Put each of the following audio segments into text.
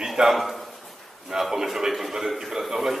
Witam na pomysłowej konferencji prasowej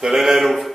trenerów,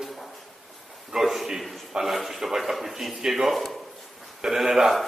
gości pana Krzysztofa Kapuścińskiego, trenera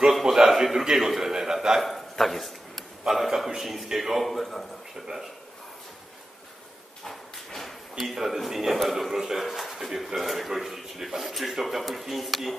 gospodarzy, drugiego trenera, tak? Tak jest. Pana Kapuścińskiego, przepraszam. I tradycyjnie bardzo proszę Ciebie trener gości, czyli Pan Krzysztof Kapuściński.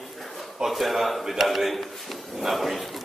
Ocena wydarzeń na boisku.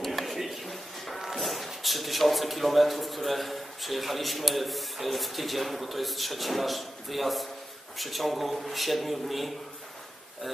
3000 km, które przejechaliśmy w, w tydzień, bo to jest trzeci nasz wyjazd w przeciągu 7 dni. E,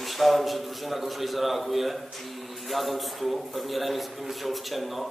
myślałem, że drużyna gorzej zareaguje i jadąc tu, pewnie remis bym wziął w ciemno.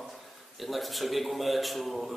Jednak z przebiegu meczu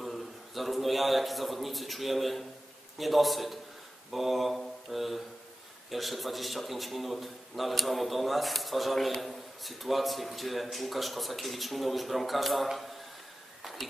e, zarówno ja, jak i zawodnicy czujemy niedosyt, bo e, pierwsze 25 minut należało do nas. Stwarzamy sytuację, gdzie Łukasz Kosakiewicz minął już bramkarza,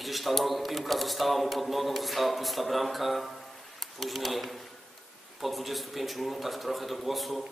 gdzieś ta no, piłka została mu pod nogą, została pusta bramka. Później po 25 minutach trochę do głosu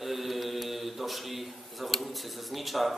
yy, doszli zawodnicy ze Znicza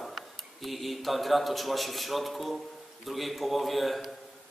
i, i ta gra toczyła się w środku. W drugiej połowie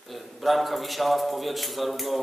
yy, bramka wisiała w powietrzu zarówno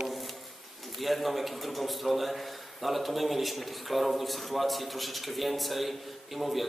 w jedną, jak i w drugą stronę. No ale to my mieliśmy tych klarownych sytuacji troszeczkę więcej i mówię,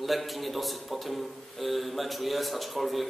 lekki niedosyt po tym yy, meczu jest, aczkolwiek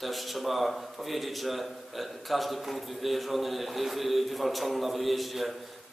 też trzeba powiedzieć, że e, każdy punkt wywierzony, wy, wywalczony na wyjeździe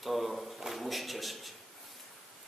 to musi cieszyć.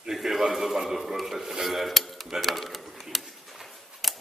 Dziękuję bardzo, bardzo proszę trener Bernard Kapuściński.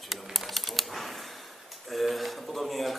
Dzień dobry Państwu. E, No, podobnie jak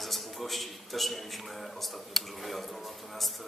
zespół gości, też mieliśmy ostatnio dużo wyjazdów, natomiast e,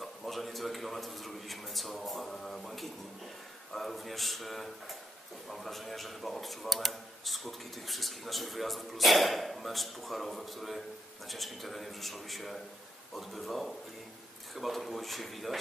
no, może nie tyle kilometrów zrobiliśmy, co e, błękitni, ale również e, mam wrażenie, że chyba odczuwamy skutki tych wszystkich naszych wyjazdów plus mecz pucharowy, który na ciężkim terenie w Rzeszowie się odbywał i chyba to było dzisiaj widać.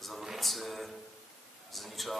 Zawodnicy Zenicza,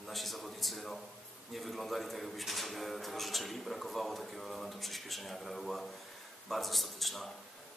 nasi zawodnicy no, nie wyglądali tak, jakbyśmy sobie tego życzyli. Brakowało takiego elementu przyspieszenia. Gra była bardzo statyczna.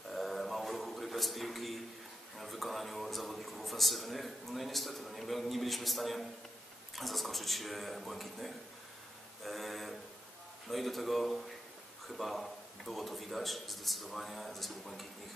E, mało ruchu gry bez piłki w wykonaniu zawodników ofensywnych. No i niestety no, nie, nie byliśmy w stanie zaskoczyć e, błękitnych. E, no i do tego chyba było to widać. Zdecydowanie zespół błękitnych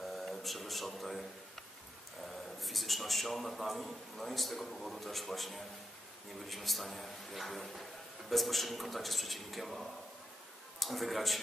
e, przewyższał tutaj fizycznością nad nami. No i z tego powodu też właśnie nie byliśmy w stanie jakby w bezpośrednim kontakcie z przeciwnikiem wygrać,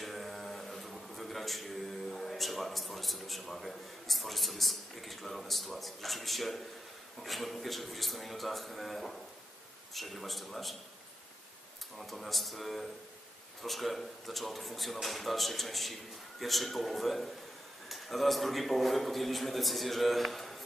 wy- wygrać przewagę, stworzyć sobie przewagę i stworzyć sobie jakieś klarowne sytuacje. Rzeczywiście mogliśmy po pierwszych 20 minutach przegrywać ten mecz, natomiast e, troszkę zaczęło to funkcjonować w dalszej części pierwszej połowy. Natomiast w drugiej połowie podjęliśmy decyzję, że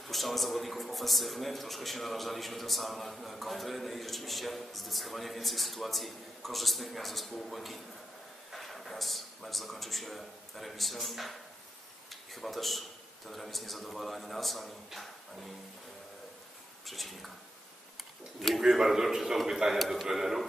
wpuszczamy zawodników ofensywnych, troszkę się narażaliśmy tym samym na kontry no i rzeczywiście zdecydowanie więcej sytuacji korzystnych miał zespół Błękitny. Natomiast mecz zakończył się remisem i chyba też ten remis nie zadowala ani nas, ani, ani e, przeciwnika. Dziękuję bardzo. Czy są pytania do trenerów?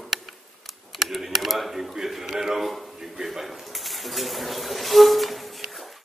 Jeżeli nie ma, dziękuję trenerom, dziękuję Państwu.